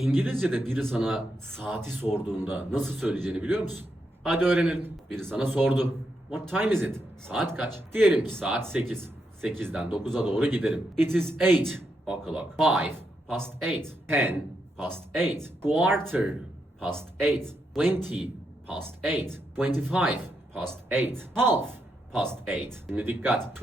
İngilizce'de biri sana saati sorduğunda nasıl söyleyeceğini biliyor musun? Hadi öğrenelim. Biri sana sordu. What time is it? Saat kaç? Diyelim ki saat 8. 8'den 9'a doğru giderim. It is 8 o'clock. 5 past 8. 10 past 8. Quarter past 8. 20 past 8. 25 past 8. Half past 8. Şimdi dikkat.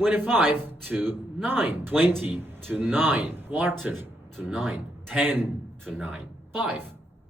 25 to 9. 20 to 9. Quarter to 9. 10 to 9. 5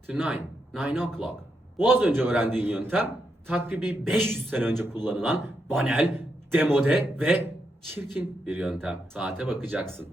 to 9. 9 o'clock. Bu az önce öğrendiğin yöntem takribi 500 sene önce kullanılan banal, demode ve çirkin bir yöntem. Saate bakacaksın.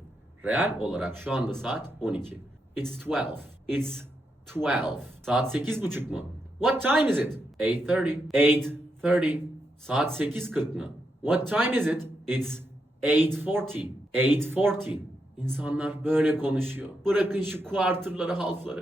Real olarak şu anda saat 12. It's 12. It's 12. Saat 8.30 mu? What time is it? 8.30. 8.30. Saat 8.40 mı? What time is it? It's 8.40. 8.40. İnsanlar böyle konuşuyor. Bırakın şu quarter'ları, half'ları.